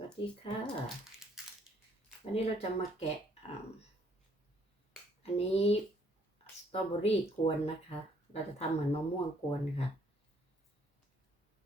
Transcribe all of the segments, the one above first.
วัสดีค่ะ วันนี้เราจะมาแกะ อันนี้สตรอเบอรี่กวนนะคะ เราจะทำเหมือนมะม่วงกวนค่ะ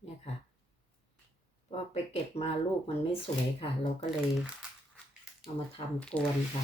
เนี่ยค่ะ ก็ไปเก็บมาลูกมันไม่สวยค่ะ เราก็เลยเอามาทำกวนค่ะ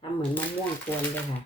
ทำเหมือนมะม่วงกวนเลยค่ะ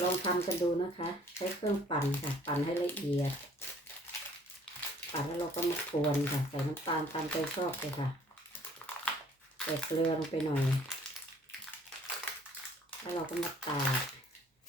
ลองทำกันดูนะคะ ใช้เครื่องปั่นค่ะ ปั่นให้ละเอียด ปั่นแล้วเราก็มากวนค่ะ ใส่น้ำตาลตามใจชอบเลยค่ะใส่เกลือลงไปหน่อย แล้วเราก็มาตาก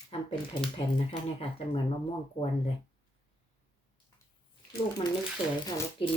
ทำเป็นแผ่นๆนะคะเนี่ยค่ะ จะเหมือนมะม่วงกวนเลย ลูกมันไม่สวยค่ะเรากิน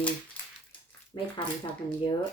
ไม่ทันค่ะมันเยอะ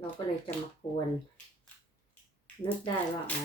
เราก็เลยจะมากวน นึกได้ว่าอ๋อ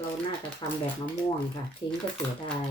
เราน่าจะทำแบบมะม่วงค่ะ ทิ้งก็เสียดาย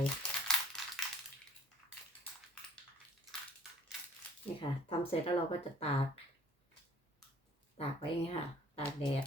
นี่ค่ะทำเสร็จแล้วเราก็จะตาก ตากไว้อย่างนี้ค่ะ ตากแดด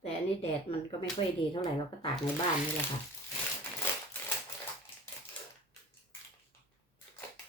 แต่อันนี้แดดมันก็ไม่ค่อยดีเท่าไหร่เราก็ตากในบ้านนี่แหละค่ะ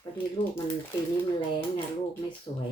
พอดีลูกมันปีนี้มันแรงไงลูกไม่สวย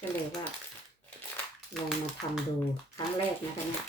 ก็เลยว่าลองมาทำดูครั้งแรกนะคะเนี่ย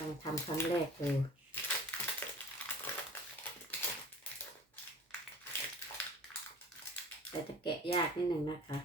ลองทำครั้งแรกดู แต่จะแกะยากนิดนึงนะคะ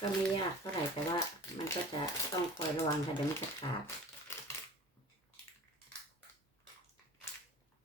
ก็ไม่ยากเท่าไหร่แต่ว่ามันก็จะต้องคอยระวังค่ะเดี๋ยวมันจะขาด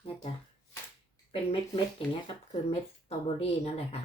นี่จ้ะเป็นเม็ดเม็ดอย่างเงี้ยครับ คือเม็ดสตรอเบอรี่นั่นแหละค่ะ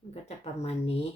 มันก็จะประมาณนี้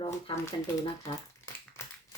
ลองทำกันดูนะคะ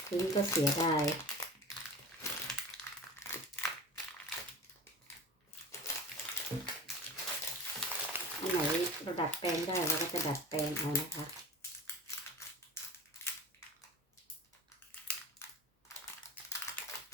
ทีนี้ก็เสียดาย อันไหนเราดัดแปลงได้เราก็จะดัดแปลงเอานะคะ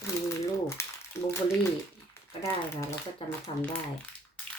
มีลูกบลูเบอรี่ก็ได้ค่ะ เราก็จะมาทำได้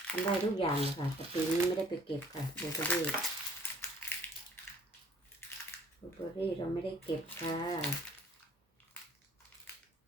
ทำได้ทุกอย่างเลยค่ะแต่ปีนี้ไม่ได้ไปเก็บค่ะบลูเบอรี่บลูเบอรี่เราไม่ได้เก็บค่ะ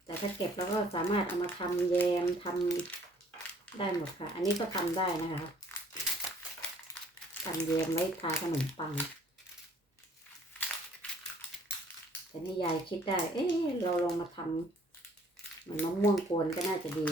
แต่ถ้าเก็บแล้วก็สามารถเอามาทำแยมทำได้หมดค่ะ อันนี้ก็ทำได้นะคะ ทำแยมไว้ทาขนมปังแต่นี่ยายคิดได้ เอ๊ะเราลองมาทำมันมะม่วงกวนก็น่าจะดี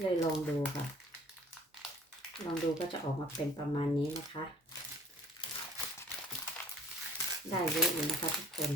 เลยลองดูค่ะ ลองดูก็จะออกมาเป็นประมาณนี้นะคะ ได้เยอะอยู่นะคะทุกคน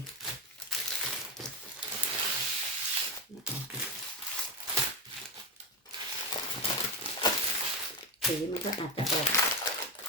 สีมันก็อาจจะออก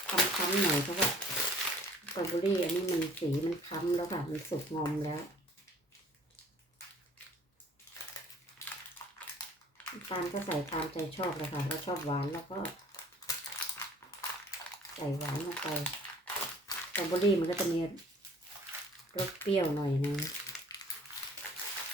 ค้ำๆหน่อยเพราะว่าสตรอเบอรี่อันนี้มันสีมันค้ำแล้วค่ะ มันสุกงอมแล้วน้ำตาลก็ใส่ตามใจชอบเลยค่ะเราชอบหวานแล้วก็ ใส่หวานลงไปสตรอเบอรี่มันก็จะมีรสเปรี้ยวหน่อยนึง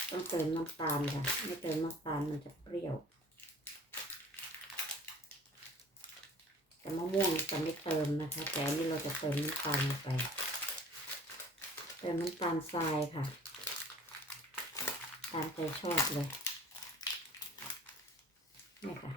ต้องเติมน้ำตาลค่ะ ไม่เติมน้ำตาลมันจะเปรี้ยว แต่มะม่วงจะไม่เติมนะคะ แต่อันนี้เราจะเติมน้ำตาลลงไป เติมน้ำตาลทรายค่ะ ตามใจชอบเลย นี่ค่ะ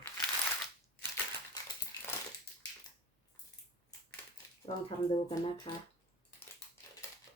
ลองทำดูกันนะคะ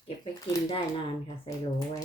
เก็บไปกินได้นานค่ะ ใส่โหลไว้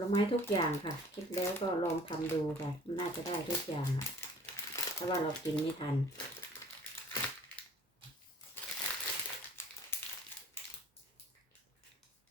ลไม้ทุกอย่างค่ะ คิดแล้วก็ลองทำดูค่ะ น่าจะได้ทุกอย่างเพราะว่าเรากินไม่ทัน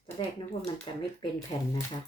ตอนแรกนึกว่ามันจะไม่เป็นแผ่นนะคะ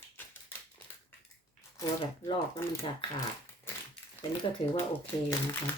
กลัวแบบลอกแล้วมันจะขาดแต่นี่ก็ถือว่าโอเคนะคะ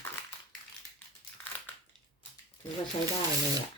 ถือว่าใช้ได้เลยอะ่ะ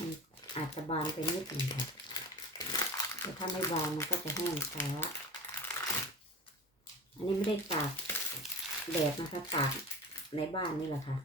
มันอา จะบานไปนิดหนึ่งค่ะแต่ถ้าไม่บานมันก็จะแห้งช้าอันนี้ไม่ได้ตากแดดนะคะตากในบ้านนี่แหละค่ะ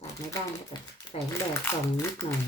ตากในบ้านแล้วก็แสงแดดส่องนิดหน่อย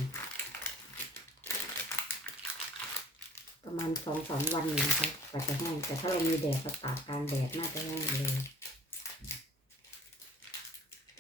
ประมาณสองสามวันอยู่นะคะกว่าจะแห้ง แต่ถ้าเรามีแดดก็ตากกลางแดดน่าจะแห้งเลย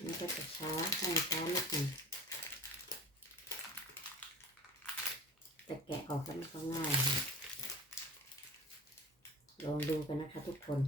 นนี่ก็จะช้าแห้งช้านิดหนึ่งแต่แกะออกแล้ว มันก็ง่ายลองดูกันนะคะทุกคน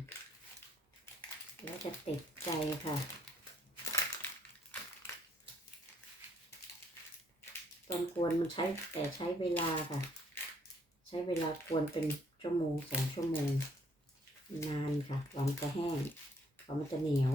แล้วจะติดใจค่ะ ตอนกวนมันใช้แต่ใช้เวลาค่ะ ใช้เวลากวนเป็นชั่วโมงสองชั่วโมง นานค่ะกว่ามันจะแห้งกว่าะมันจะเหนียว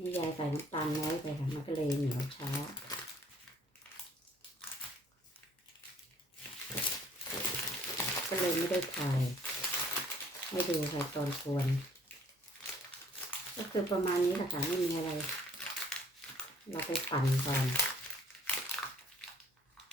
นี่ยายใส่น้ำตาลน้อยไปค่ะ มันก็เลยเหนียวช้า ก็เลยไม่ได้ถ่าย ไม่ดูค่ะตอนกวนก็คือประมาณนี้แหละค่ะไม่มีอะไร เราไปปั่นก่อน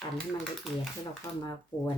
ปั่นให้มันละเอียดแล้วเราเข้ามากวน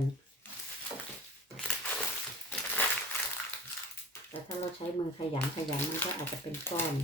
แต่ถ้าเราใช้มือขยำขยำมันก็อาจจะเป็นก้อน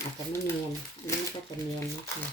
อาจจะไม่เนียนอันนี้ก็จะเนียนนิดนึง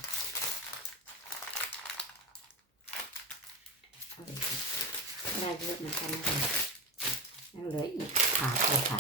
เอาเลย ได้เยอะเหมือนกันนะคะยังเหลืออีกขาดเลยค่ะ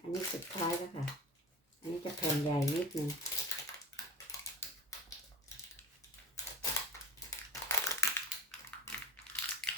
อันนี้สุดท้ายแล้วค่ะ อันนี้จะแผ่นใหญ่นิดนึง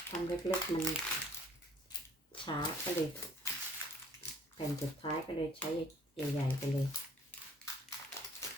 ทำเล็กๆมันช้าก็เลยแผ่นสุดท้ายก็เลยใช้ใหญ่ ๆ ไปเลย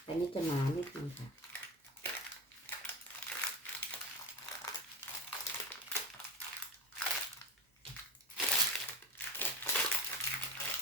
แต่นี่จะหนานิดนึงค่ะ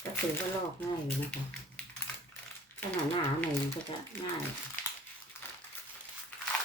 ก็ถือว่าลอกง่ายอยู่นะคะถ้าหนาหนาๆหน่อยมันก็จะง่าย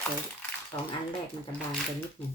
แต่สองอันแรกมันจะบางไปนิดหนึ่ง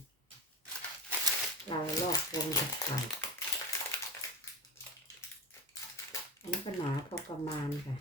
เราลอกวงจากไข่อันนี้ก็หนาพอประมาณค่ะ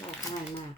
ลอกง่ายมาก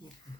เนี่ยค่ะ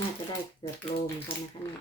น่าจะได้เกือบโลเหมือนกันนะคะเนี่ย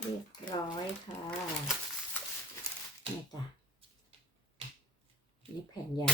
เรียบร้อยค่ะนี่จ้ะ นี่แผ่นใหญ่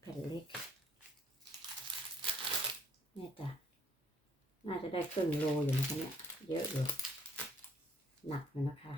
แผ่นเล็กนี่จ้ะน่าจะได้ครึ่งโลอยู่นะคะเนี่ย เยอะอยู่หนักอยู่นะคะ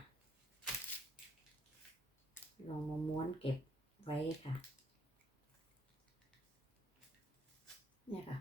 ลองมาม้วนเก็บไว้ค่ะ เนี่ยค่ะ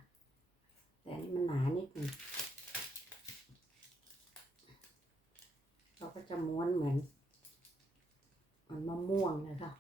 แต่อันนี้มันหนานิดนึงเราก็จะม้วนเหมือน มือนมะม่วงนะคะ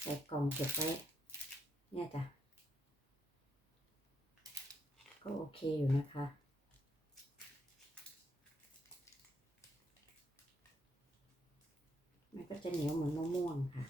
ใส่กล่องเก็บไว้ เนี่ยจ้ะ ก็โอเคอยู่นะคะ มันก็จะเหนียวเหมือนมะม่วงค่ะ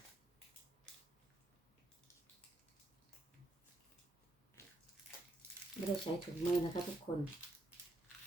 ไม่ได้ใช้ถุงมือนะคะทุกคน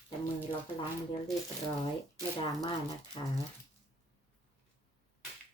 แต่มือเราก็ล้างเรียบเรียบร้อย ไม่ดราม่านะคะ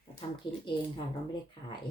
แต่ทำกินเองค่ะ เราไม่ได้ขาย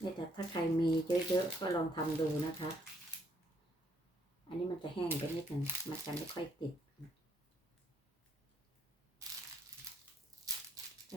เนี่ยแต่ถ้าใครมีเยอะๆ ก็ลองทำดูนะคะ อันนี้มันจะแห้งไปนิดหนึ่งมันจะไม่ค่อยติด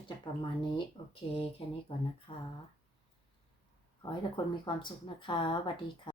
จะประมาณนี้ โอเค แค่นี้ก่อนนะคะ ขอให้ทุกคนมีความสุขนะคะสวัสดีค่ะ